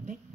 Big